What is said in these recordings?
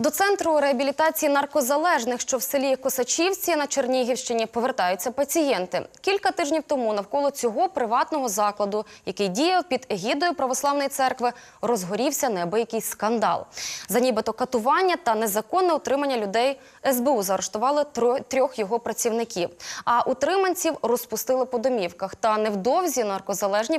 До центру реабілітації наркозалежних, що в селі Косачівці на Чернігівщині, повертаються пацієнти. Кілька тижнів тому навколо цього приватного закладу, який діяв під егідою православної церкви, розгорівся неабиякий скандал. За нібито катування та незаконне утримання людей СБУ заарештували трьох його працівників. А утриманців розпустили по домівках. Та невдовзі наркозалежні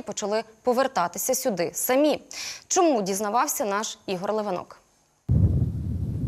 почали повертатися сюди самі. Чому дізнавався наш Ігор Левинок?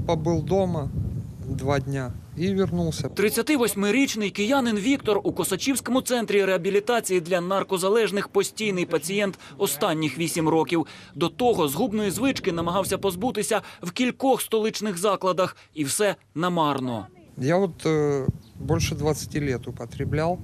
Побыл дома два дня и вернулся. 38-річний киянин Віктор у Косачівському центрі реабілітації для наркозалежних постійний пацієнт останніх вісім років. До того згубної звички намагався позбутися в кількох столичних закладах, і все намарно. Я вот э, больше 20 лет употреблял.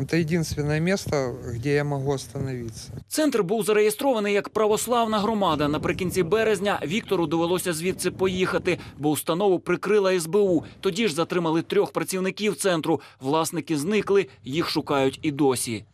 Это єдине місце, где я могу остановиться. Центр був зареєстрований як православна громада. Наприкінці березня Віктору довелося звідси поїхати, бо установу прикрила СБУ. Тоді ж затримали трьох працівників центру. Власники зникли, їх шукають і досі.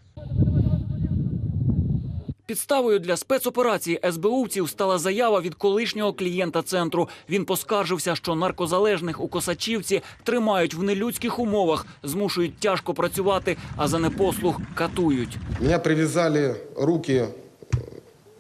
Підставою для спецоперації СБУвців стала заява від колишнього клієнта центру. Він поскаржився, що наркозалежних у Косачівці тримають в нелюдських умовах, змушують тяжко працювати, а за непослух катують. Меня привязали руки э,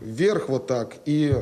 вверх вот так и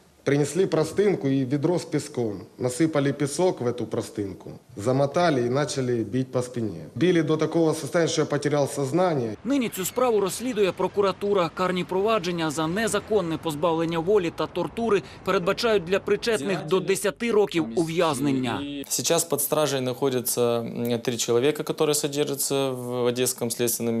принесли простынку и ведро с песком. Насыпали песок в эту простынку, замотали и начали бить по спине. Били до такого состояния, что я потерял сознание. Нині цю справу розслідує прокуратура. Карні провадження за незаконне позбавлення волі та тортури передбачають для причетних до 10 років ув'язнення. Сейчас под стражей находятся м, три человека, которые содержатся в Одесском следственном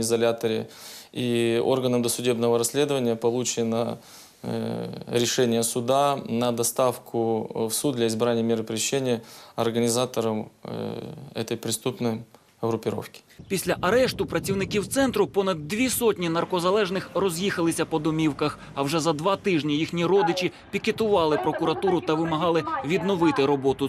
изоляторе. И органам досудебного расследования получено э, решение суда на доставку в суд для избрания меры пресечения организаторам э, этой преступной группировки. Після арешту працівників центру понад дві сотні наркозалежних роз'їхалися по домівках. А вже за два тижні їхні родичі пікетували прокуратуру та вимагали відновити роботу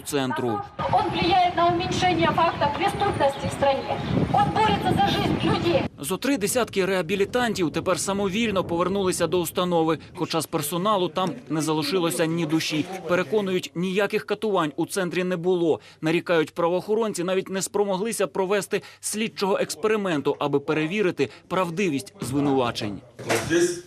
центру. Он влияет на уменьшение фактов преступности в стране. Он борется за жизнь людей. Зо три десятки реабілітантів тепер самовільно повернулися до установи, хоча з персоналу там не залишилося ні душі. Переконують, ніяких катувань у центрі не було. Нарікають правоохоронці, навіть не спромоглися провести слідчого експерименту, аби перевірити правдивість звинувачень. Здесь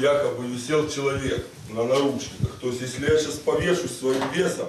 якобы висел человек на наручниках. То есть, если я сейчас повешусь своим весом,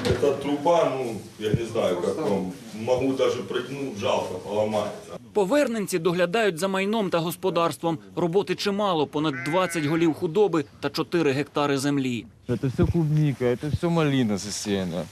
эта труба, ну, я не знаю, как вам, могу даже протянуть, жалко, поломается. Поверненці доглядають за майном та господарством. Роботи чимало, понад 20 голів худоби та 4 гектари землі. Это все клубника, это все малина засеяна,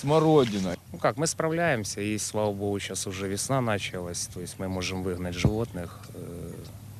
смородина. Ну как, мы справляемся, и слава богу, сейчас уже весна началась, то есть мы можем выгнать животных э,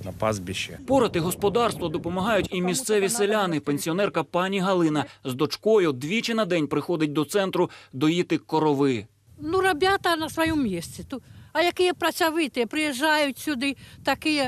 на пастбище. Порати господарство допомагають і місцеві селяни. Пенсіонерка пані Галина з дочкою двічі на день приходить до центру доїти корови. Ну, ребята на своєму місці. А які працьовиті, приїжджають сюди, такі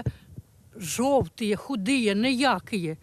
жовті, худі, ніякі.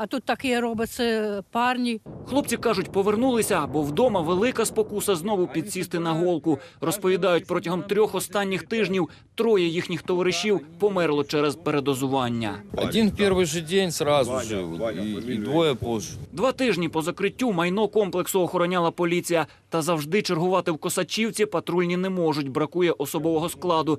А тут такі робляться парні. Хлопці кажуть, повернулися, бо вдома велика спокуса знову підсісти на голку. Розповідають, протягом трьох останніх тижнів троє їхніх товаришів померло через передозування. Один в первый же день сразу же, и, и двое позже. Два тижні по закриттю майно комплексу охороняла поліція. Та завжди чергувати в Косачівці патрульні не можуть. Бракує особового складу.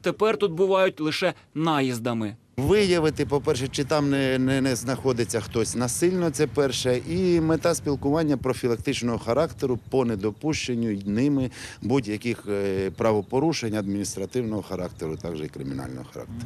Тепер тут бувають лише наїздами. Виявити, по-перше, чи там не, не, не знаходиться хтось насильно, це перше, і мета спілкування профілактичного характеру по недопущенню ними будь-яких е, правопорушень адміністративного характеру, також і кримінального характеру.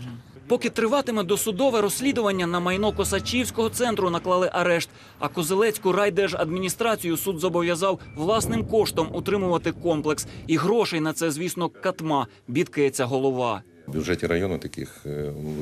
Поки триватиме досудове розслідування на майно Косачівського центру наклали арешт. А Козелецьку райдержадміністрацію суд зобов'язав власним коштом утримувати комплекс. І грошей на це, звісно, катма, бідкається голова. В бюджеті району таких е,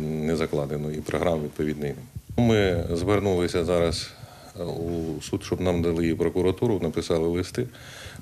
не закладено і програм відповідної. Ми звернулися зараз е, у суд, щоб нам дали і прокуратуру, написали листи,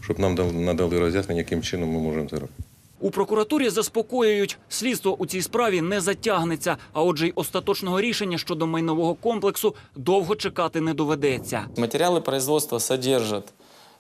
щоб нам дав- надали роз'яснення, яким чином ми можемо це робити. У прокуратурі заспокоюють, слідство у цій справі не затягнеться, а отже, й остаточного рішення щодо майнового комплексу довго чекати не доведеться. Материалы производства содержат,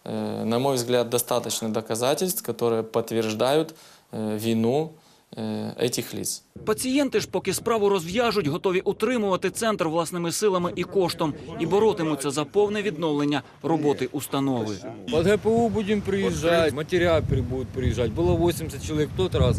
э, на мой взгляд, достаточно доказательств, которые подтверждают э, вину э, этих лиц. Пацієнти ж, поки справу розв'яжуть, готові утримувати центр власними силами і коштом і боротимуться за повне відновлення роботи установи. Под ГПУ будем приезжать, матеря при- будут приезжать. Было 80 человек в тот раз,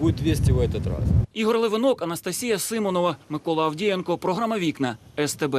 будет 200 в этот раз. Ігор Левинок, Анастасія Симонова, Микола Авдієнко. Програма Вікна СТБ.